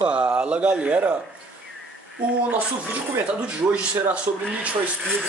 Fala galera! O nosso vídeo comentado de hoje será sobre Need for Speed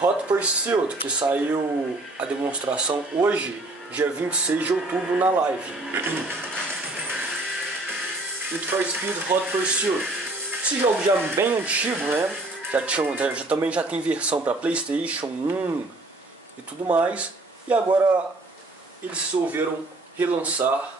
Hot Pursuit, que saiu a demonstração hoje, dia 26 de outubro, na live. Need for Speed Hot Pursuit. Esse jogo já bem antigo, né? Já, tinha, já também já tem versão para Playstation 1 e tudo mais. E agora eles resolveram relançar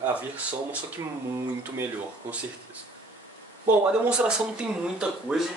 a versão, só que muito melhor, com certeza. Bom, a demonstração não tem muita coisa.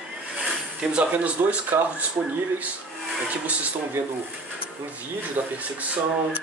Temos apenas dois carros disponíveis. Aqui vocês estão vendo um vídeo da perseguição.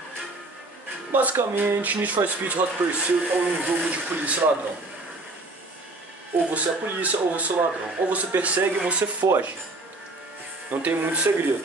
Basicamente, Need for Speed Hot Pursuit é um jogo de polícia e ladrão. Ou você é polícia ou você é ladrão. Ou você persegue ou você foge. Não tem muito segredo.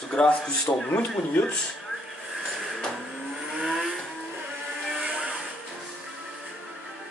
Os gráficos estão muito bonitos.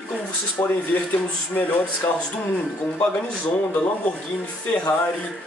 Como vocês podem ver, temos os melhores carros do mundo, como Pagani Zonda, Lamborghini, Ferrari,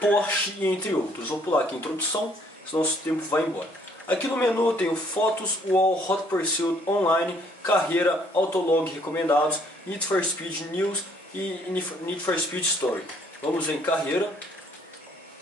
Porsche entre outros. Vou pular aqui a introdução, senão nosso tempo vai embora. Aqui no menu tem o Fotos, Wall, Hot Pursuit, Online, Carreira, Autolog recomendados, Need for Speed News e Need for Speed Story. Vamos em Carreira,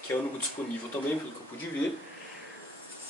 que é o único disponível também, pelo que eu pude ver.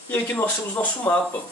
E aqui nós temos nosso mapa.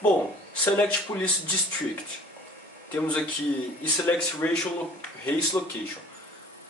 Bom, Select Police District. Temos aqui e Select Racial Race Location.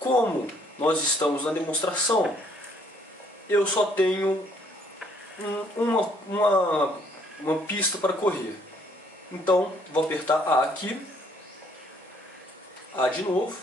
Como nós estamos na demonstração, eu só tenho um, uma, uma, uma pista para correr. Então, vou apertar A aqui, A de novo.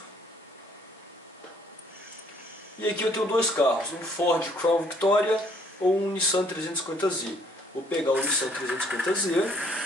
E aqui eu tenho dois carros, um Ford Crown Victoria ou um Nissan 350Z. Vou pegar o Nissan 350Z.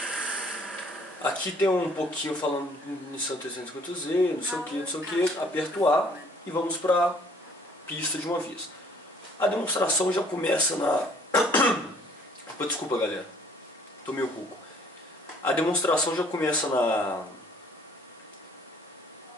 Aqui tem um pouquinho falando Nissan 350Z, não sei o que, não sei o que. Aperto A e vamos para pista de uma vez. A demonstração já começa na... Desculpa galera, tô meio rouco. A demonstração já começa na...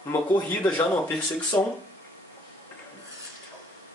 Numa corrida, já numa perseguição.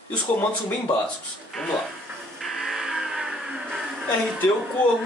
E os comandos são bem básicos. Vamos lá. RT eu corro,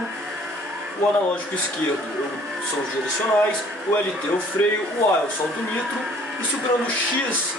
o analógico esquerdo eu, são os direcionais, o LT eu freio, o A eu solto o nitro e segurando o X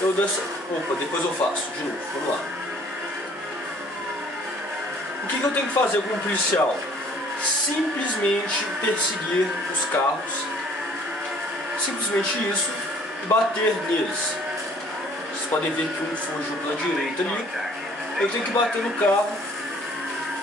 eu desço. Opa, depois eu faço, de novo, vamos lá. O que, que eu tenho que fazer como policial? Simplesmente perseguir os carros, simplesmente isso, e bater neles. Vocês podem ver que um fugiu pela direita ali. Eu tenho que bater no carro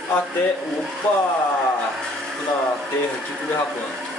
até. Opa! Na terra tudo derrapando.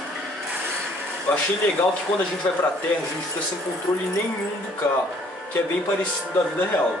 Eu achei legal que quando a gente vai pra terra, a gente fica sem controle nenhum do carro, que é bem parecido da vida real.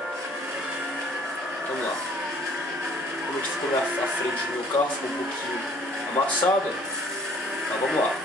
Vamos lá. Como que ficou na frente do meu carro, ficou um pouquinho amassada. Mas vamos lá.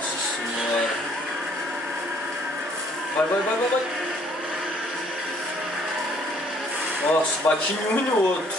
Nossa senhora. Vai, vai, vai, vai, vai. Nossa, bati em um e no outro.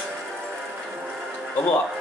Vamos lá.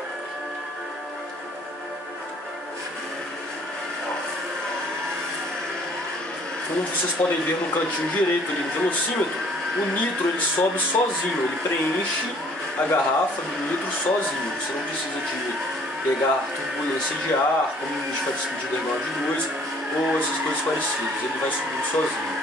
Como vocês podem ver no cantinho direito ali no velocímetro, o nitro ele sobe sozinho, ele preenche a garrafa do nitro sozinho. Você não precisa de pegar turbulência de ar, como a gente faz de igual de 2, ou essas coisas parecidas. Ele vai subindo sozinho.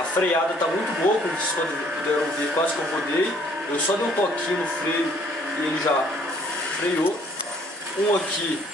A freada está muito boa, como vocês puderam ver, quase que eu rodei. Eu só dei um toquinho no freio e ele já freou. Um aqui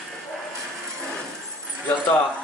já está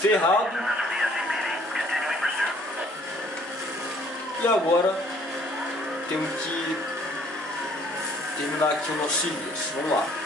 ferrado. E agora temos que terminar aqui o nosso serviço. Vamos lá.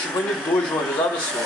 Shivani 2 de uma vezada só.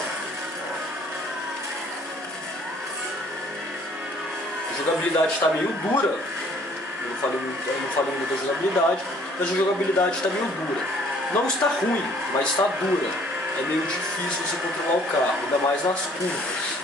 A jogabilidade está meio dura. Eu não, falei, eu não falei muito da jogabilidade, mas a jogabilidade está meio dura. Não está ruim, mas está dura. É meio difícil você controlar o carro, ainda mais nas curvas.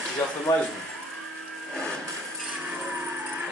Aqui já foi mais um.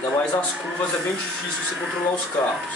Ainda mais nas curvas é bem difícil você controlar os carros.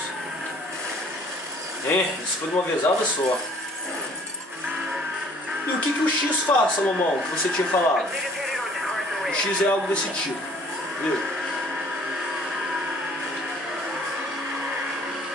É, isso foi de uma vezada só. E o que, que o X faz, Salomão, que você tinha falado? O X é algo desse tipo, viu?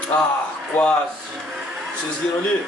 Ah, quase. Vocês viram ali?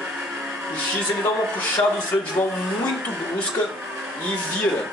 O X ele dá uma puxada no freio de mão muito brusca e vira.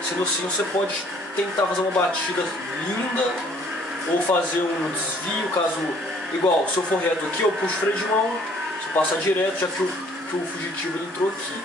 Sendo assim, você pode tentar fazer uma batida linda ou fazer um desvio, caso igual, se eu for reto aqui, eu puxo o freio de mão, se passar direto, já que o, que o fugitivo entrou aqui.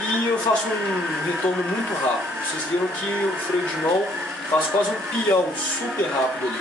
E eu faço um retorno muito rápido. Vocês viram que o freio de mão faz quase um peão super rápido ali.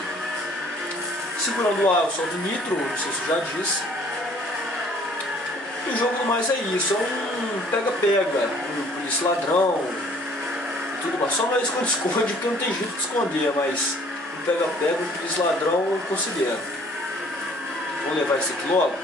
Segurando o ar, eu solto nitro, não sei se eu já disse. E o jogo mais é isso, é um pega-pega, um ladrão, tudo mais. Só é esconde-esconde porque não tem jeito de esconder, mas um pega-pega, polícia ladrão considero. Vou levar esse aqui logo.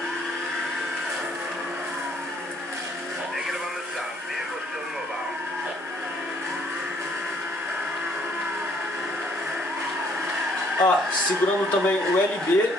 Ah, segurando também o LB,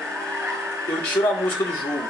eu tiro a música do jogo,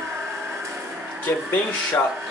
que é bem chata.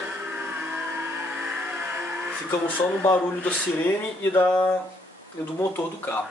Ficamos só no barulho da sirene e, da, e do motor do carro.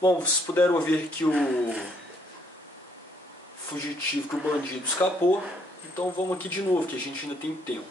Bom, vocês puderam ouvir que o fugitivo, que o bandido escapou. Então vamos aqui de novo, que a gente ainda tem tempo.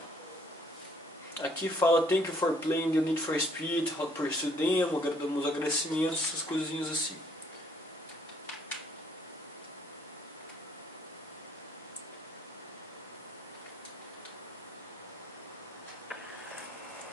Aqui fala Thank you for playing the Need for Speed, Hot Pursuit Demo, damos agradecimentos, essas coisinhas assim.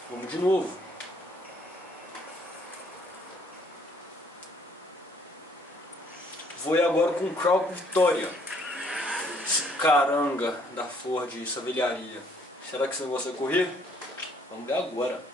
Vamos de novo. Ir agora com o Crown Victoria. Esse caranga da Ford, essa velharia. Será que esse negócio vai correr? Vamos ver agora.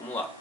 Vamos lá.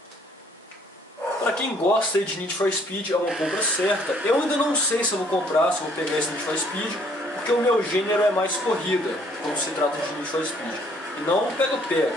Para quem gosta de Need for Speed, é uma compra certa. Eu ainda não sei se eu vou comprar, se eu vou pegar esse Need for Speed, porque o meu gênero é mais corrida, quando se trata de for Speed. E não pega-pega.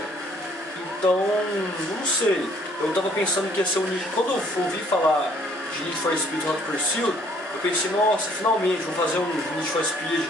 Então, não sei. Eu estava pensando que ia ser o Need... Quando eu ouvi falar de Need for Speed Hot Pursuit, eu pensei, nossa, finalmente, vou fazer um Need for Speed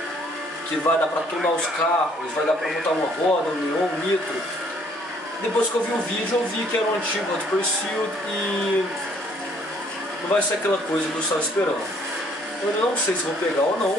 que vai dar para tunar os carros, vai dar para montar uma roda, um neon, um nitro depois que eu vi o vídeo, eu vi que era um antigo Hot Pursuit e não vai ser aquela coisa que eu estava esperando. Eu não sei se vou pegar ou não,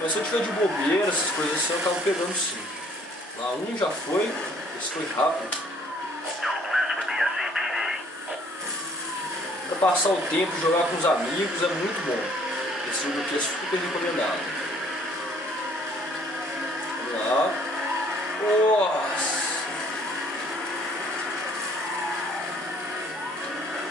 mas se eu tiver de bobeira, essas coisas assim, eu acabo pegando sim. Lá um já foi, esse foi rápido. Para passar o tempo, jogar com os amigos é muito bom. Esse jogo aqui é super recomendado. Vamos lá. Nossa!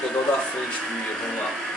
pegar o da frente primeiro, vamos lá.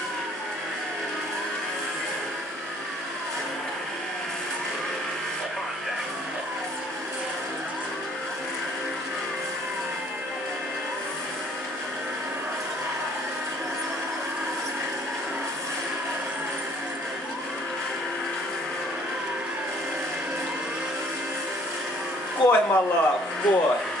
Corre, malandro, corre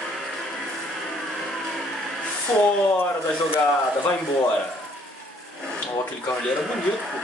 fora da jogada, vai embora. Ó, aquele carro ali era bonito, pô.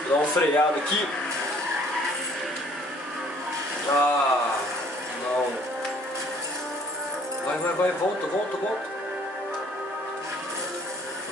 Vou dar uma freada aqui. Ah, não. Vai, vai, vai, volta, volta, volta.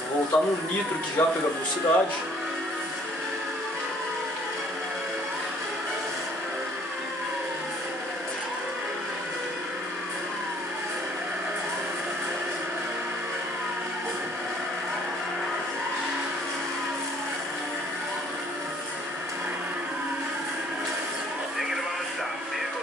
Vou voltar no nitro que já pega velocidade.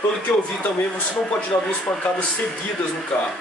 Pelo que eu vi também, você não pode dar duas pancadas seguidas no carro.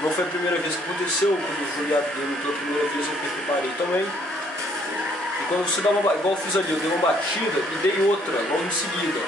Não foi a primeira vez que aconteceu, quando o Juliado deu pela primeira vez eu preparei também. E quando você dá uma igual eu fiz ali, eu dei uma batida e dei outra, logo em seguida.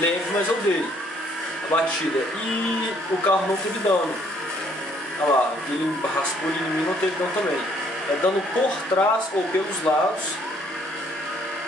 Leve, mas eu dei a batida. E o carro não teve dano. Olha lá, ele raspou ele em mim não teve dano também. É dano por trás ou pelos lados.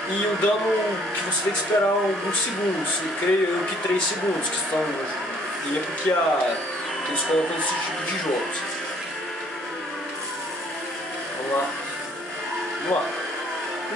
E o dano que você tem que esperar alguns segundos, e creio eu que 3 segundos, que estão e é porque a, que eles colocam esse tipo de jogos. Vamos lá. Vamos lá.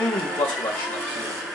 Hum, posso baixar aqui.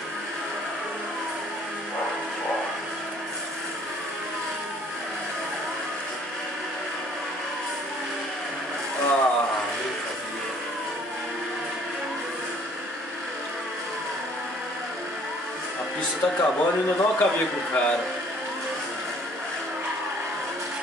Isso tá acabando e ainda não acabei com o cara.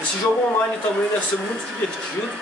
Esse jogo online também deve ser muito divertido,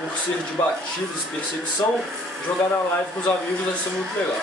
por ser de batidas perseguição. Jogar na live com os amigos deve ser muito legal.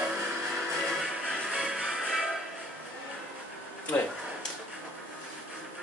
É.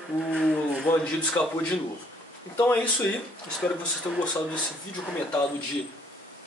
O bandido escapou de novo. Então é isso aí. Espero que vocês tenham gostado desse vídeo comentado de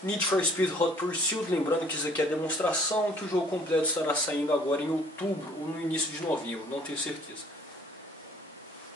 Need for Speed Hot Pursuit, lembrando que isso aqui é a demonstração, que o jogo completo estará saindo agora em outubro ou no início de novembro, não tenho certeza.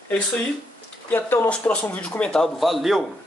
É isso aí, e até o nosso próximo vídeo comentado. Valeu!